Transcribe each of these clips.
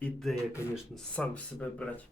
ідея, звісно, сам в себе брати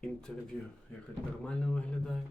інтерв'ю. Я хоч нормально виглядаю.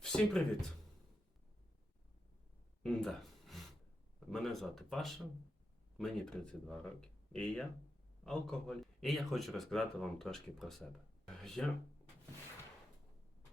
Всім привіт. Да. Мене звати Паша, мені 32 роки. І я алкоголь. І я хочу розказати вам трошки про себе. Я.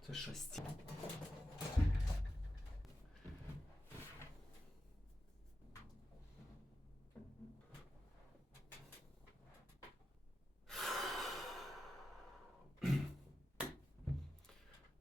Це щось.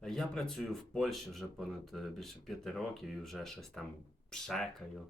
Я працюю в Польщі вже понад е, більше п'яти років і вже щось там пшекаю.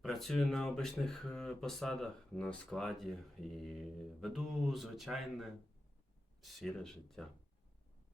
Працюю на обичних е, посадах на складі і веду звичайне сіре життя,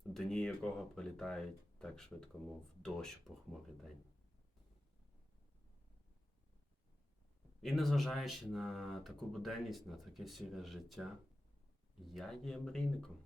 дні якого пролітають так швидко, мов дощ похмурий день. І незважаючи на таку буденність, на таке сіре життя, я є мрійником.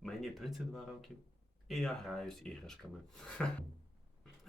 Мені 32 роки, і я граю з іграшками.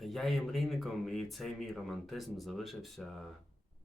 Я є мрійником, і цей мій романтизм залишився,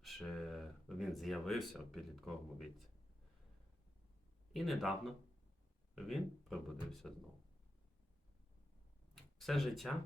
ще він з'явився в підлітковому віці. І недавно він пробудився знову. Все життя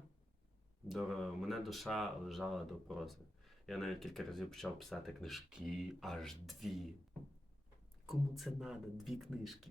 до мене душа лежала до прози. Я навіть кілька разів почав писати книжки, аж дві. Кому це треба? Дві книжки.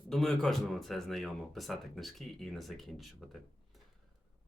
Думаю, кожному це знайомо писати книжки і не закінчувати.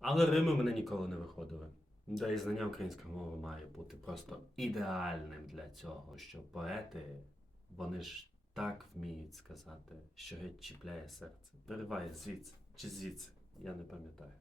Але Рими мене ніколи не виходили. Да і знання української мови має бути просто ідеальним для цього, що поети, вони ж так вміють сказати, що геть чіпляє серце. Вириває звідси чи звідси, я не пам'ятаю.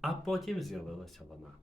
А потім з'явилася вона.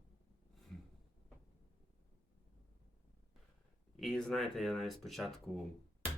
І знаєте, я навіть спочатку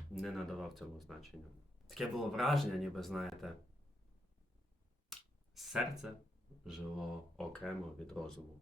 не надавав цьому значення. Таке було враження, ніби знаєте, серце жило окремо від розуму.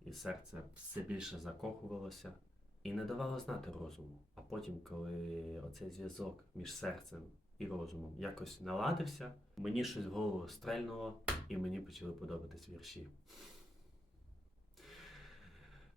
І серце все більше закохувалося і не давало знати розуму. А потім, коли оцей зв'язок між серцем і розумом якось наладився, мені щось в голову стрельнуло, і мені почали подобатись вірші.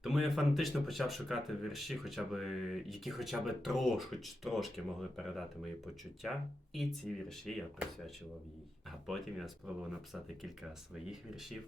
Тому я фанатично почав шукати вірші, хоча б, які хоча б трош, трошки могли передати мої почуття. І ці вірші я присвячував їй. А потім я спробував написати кілька своїх віршів.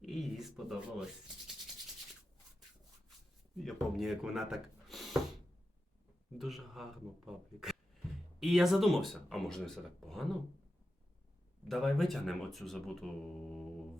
І їй сподобалось. Я пам'ятаю, як вона так дуже гарно, папік. І я задумався, а може все так погано? Давай витягнемо цю забуту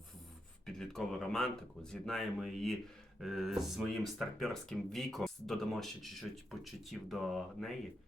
в підліткову романтику, з'єднаємо її е, з моїм старперським віком, додамо ще чуть-чуть почуттів до неї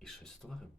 і щось створимо.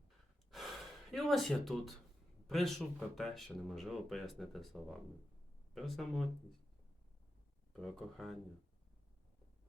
І ось я тут. Пишу про те, що неможливо пояснити словами. Про самотність, про кохання,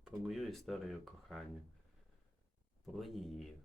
про мою історію кохання, про її.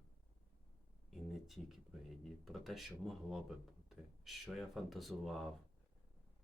І не тільки про її, про те, що могло би бути, що я фантазував,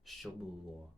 що було.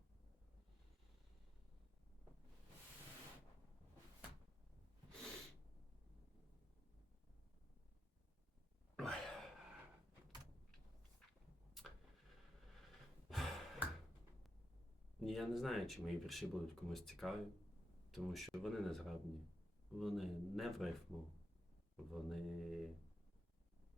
Я не знаю, чи мої вірші будуть комусь цікаві, тому що вони незграбні, вони не в рифму, вони.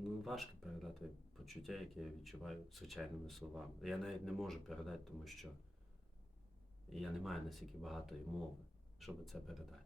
Ну, важко передати почуття, яке я відчуваю звичайними словами. Я навіть не можу передати, тому що я не маю настільки багатої мови, щоб це передати.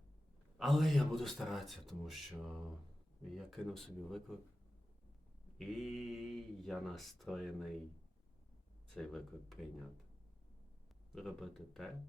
Але я буду старатися, тому що я кинув собі виклик, і я настроєний цей виклик прийняти. Робити те,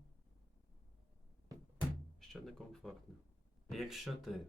що некомфортно. Якщо ти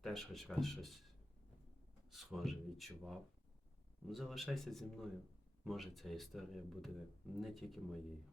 теж хоч раз щось схоже відчував, ну залишайся зі мною. Може ця історія буде не тільки моєю.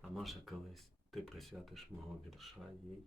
А може колись ти присвятиш мого вірша їй.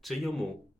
Чи йому?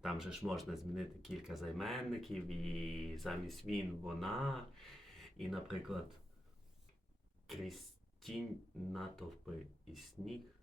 Там же ж можна змінити кілька займенників, і замість він вона. І, наприклад, крізь тінь натовпи і сніг,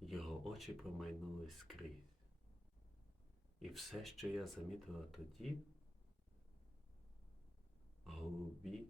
його очі промайнули скрізь. І все, що я замітила тоді, голубі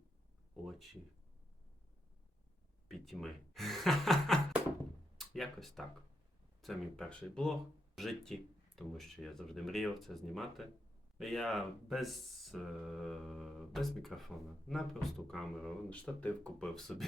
очі пітьми. Якось так. Це мій перший блог в житті, тому що я завжди мріяв це знімати. Я без, е, без мікрофона, на просту камеру, штатив купив собі.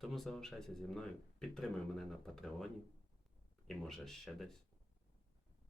Тому залишайся зі мною, підтримуй мене на Патреоні і може ще десь.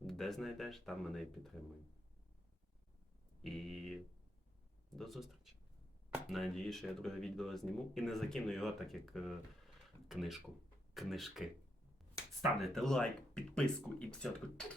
Де знайдеш, там мене і підтримуй. І до зустрічі. Надію, що я друге відео зніму і не закину його так, як е, книжку. Книжки. Ставте лайк, підписку і все таке.